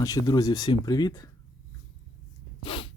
Значить, друзі, всім привіт.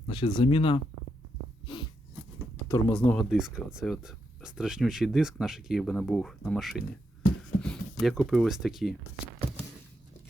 Значить, заміна тормозного диска. Оце от страшнючий диск, наш, який би не був на машині. Я купив ось такий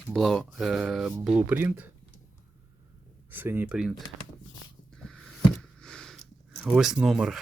Бла- е, Blueprint. Синій принт. Ось номер.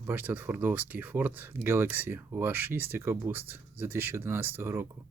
Бачите, от фордовський Ford Galaxy VA6 EcoBoost з 2011 року.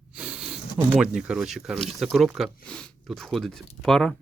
Ну, модні, коротше кажучи. Ця коробка Тут входить пара.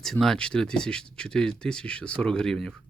Ціна 4040 гривнів.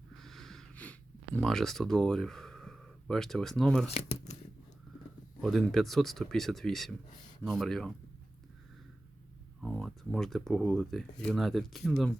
Майже 100 доларів. Бачите, ось номер. 15000 158. Номер його. От, можете погуглити. United Kingdom.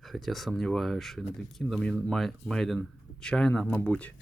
Хоча сумніваюся, що United Kingdom Made in China, мабуть.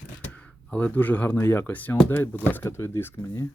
Але дуже гарної якості. Ну, будь ласка, той диск мені.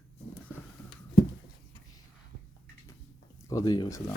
Клади його сюди.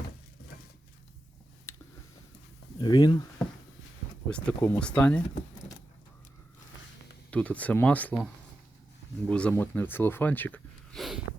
Він ось в такому стані. Тут оце масло. Був замотаний в целофанчик.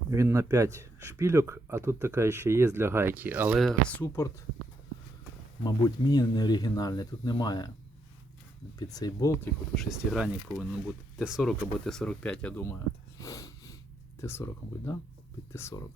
Він на 5 шпільок, а тут така ще є для гайки, але супорт, мабуть, міні не оригінальний. Тут немає під цей болтик, тут шестигранник повинен бути Т40 або Т45, я думаю. Т40, мабуть, да? Під Т40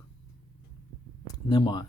немає.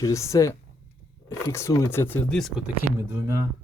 Через це фіксується цей диск такими двома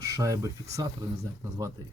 шайби фіксатори, не знаю, як назвати їх.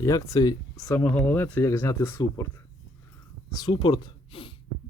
Як цей, саме головне, це як зняти супорт. Супорт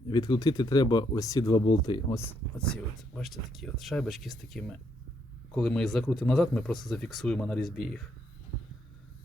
відкрутити треба ось ці два болти. Ось оці от, бачите, такі от шайбочки з такими. Коли ми їх закрутимо назад, ми просто зафіксуємо на різьбі їх.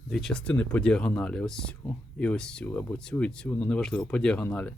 Дві частини по діагоналі. Ось цю і ось цю, або цю і цю, ну неважливо, по діагоналі.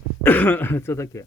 Це таке.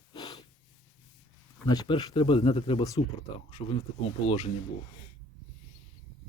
Значить, перше треба зняти треба супорта, щоб він в такому положенні був.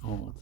От.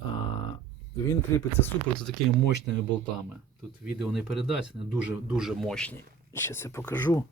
А, він кріпиться супорт такими мощними болтами. Тут відео не передасть, вони дуже дуже мощні. Ще це покажу.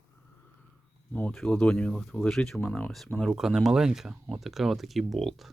Ну, от в ладоні він лежить у мене ось. У мене рука не маленька. Така от такий болт.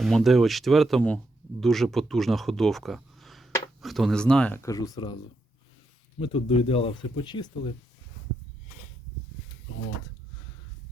У Мондео 4 дуже потужна ходовка. Хто не знає, кажу сразу. Ми тут до ідеала все почистили. От.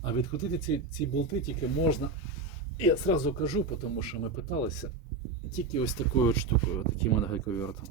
А відкрутити ці, ці болти тільки можна. Я сразу кажу, тому що ми питалися. Тільки ось такою от штукою, таким от гайковертом.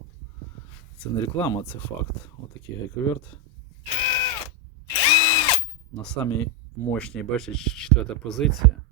Це не реклама, це факт. Отакий гайковерт. На самій мощній, бачите, четверта позиція.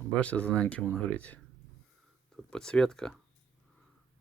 Бачите, зелененьким він горить. Тут підсвітка.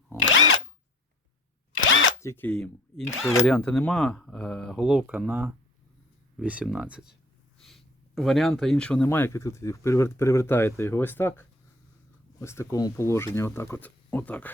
От. Тільки їм. Іншого варіанту нема. Е, Головка на 18. Варіанта іншого немає, як відкрутити. Перевер- Перевертаєте його ось так. Ось в такому положенні, отак от. Отак.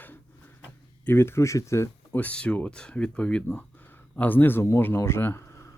І відкручуєте ось цю от, відповідно. А знизу можна вже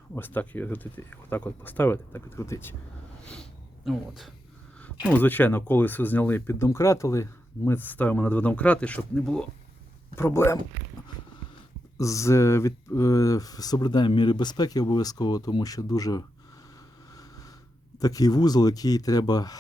ось так її відкрутити. Отак от поставити, так відкрутити. От. Ну, звичайно, колесо зняли, піддомкратили. Ми ставимо на два домкрати, щоб не було проблем. З, від, е, соблюдаємо міри безпеки обов'язково, тому що дуже такий вузол, який треба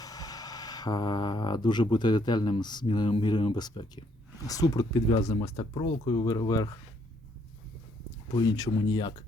дуже бути ретельним з мірами, безпеки. Супровід підв'язуємо так проволокою вверх, по-іншому ніяк.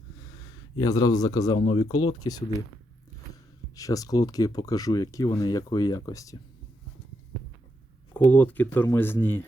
Я зразу заказав нові колодки сюди. Зараз колодки покажу, які вони, якої якості. Колодки тормозні.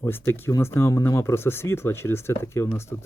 Ось такі. У нас нема, нема просто світла, через це таке у нас тут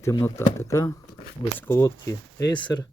темнота така. Ось колодки Acer.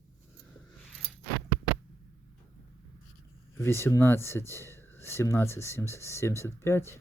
18, 17, 75.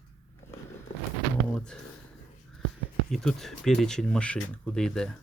От. І тут перечень машин, куди йде.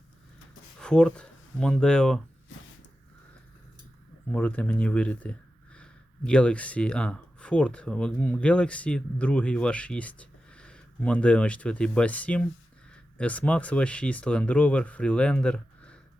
Ford Mondeo. Можете мені вирити. Galaxy, а, Ford Galaxy, другий ваш 6. Mondeo 4 BA7. S-Max ваш 6, Land Rover, Freelander,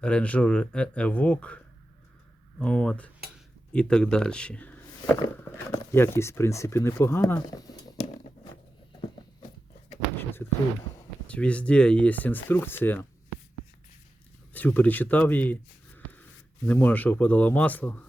Range Rover E- Evoque. От. І так далі. Якість, в принципі, непогана. Везде є інструкція. Всю перечитав її. Не може, щоб впадало масло,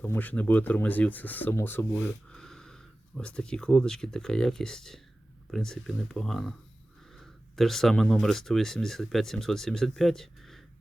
тому що не буде тормозів, це само собою. Ось такі колодочки, така якість, в принципі, непогана. Те ж саме номер 185 775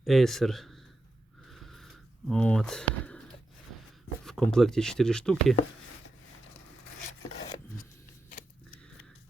Acer. От. В комплекті 4 штуки.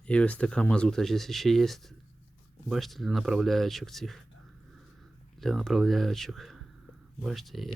І ось така мазута здесь ще є. Бачите, для направляючок цих. Для направляючок. Бачите, є.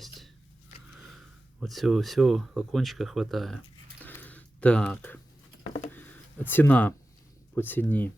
От цього всього флакончика хватає. Так. Ціна по ціні.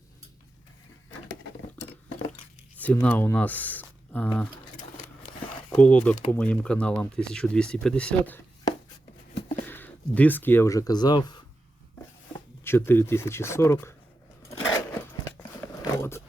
Ціна у нас а, колодок по моїм каналам 1250. Диски я вже казав 4040. От.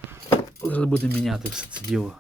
Зараз будемо міняти все це діло.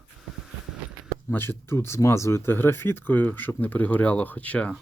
Значить, тут змазуєте графіткою, щоб не пригоряло, хоча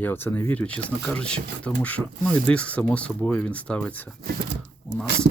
я в це не вірю, чесно кажучи, тому що. Ну і диск, само собою, він ставиться у нас.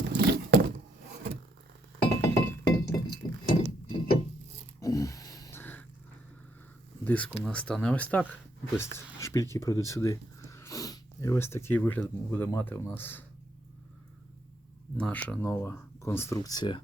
Диск у нас стане ось так. Тобто шпильки прийдуть сюди. І ось такий вигляд буде мати у нас наша нова конструкція.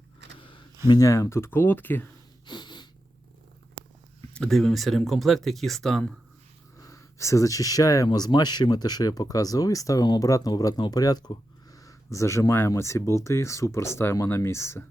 Міняємо тут колодки. Дивимося ремкомплект, який стан. Все зачищаємо, змащуємо те, що я показував, і ставимо обратно в обратному порядку. Зажимаємо ці болти, супер ставимо на місце.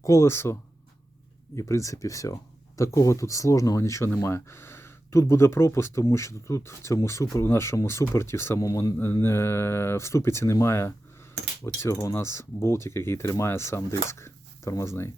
Колесо. І, в принципі, все. Такого тут сложного нічого немає. Тут буде пропуск, тому що тут в цьому супер, у нашому супорті в самому не, в ступиці немає оцього у нас болтик, який тримає сам диск тормозний.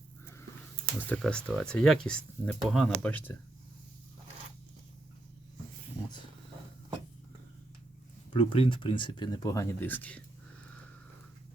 Ось така ситуація. Якість непогана, бачите. От. Blueprint, в принципі, непогані диски.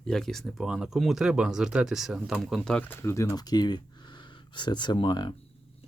Якість непогана. Кому треба, звертайтеся, там контакт, людина в Києві все це має.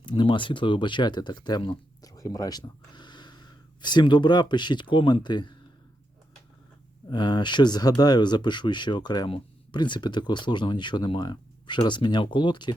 Нема світла, вибачайте, так темно, трохи мрачно. Всім добра, пишіть коменти. Е, Щось згадаю, запишу ще окремо. В принципі, такого сложного нічого немає. Ще раз міняв колодки.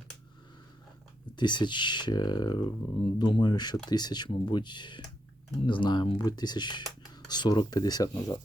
Тисяч, е, думаю, що тисяч, мабуть, не знаю, мабуть, тисяч 40-50 назад.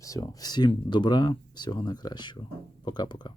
Все. Всім добра, всього найкращого. Пока-пока.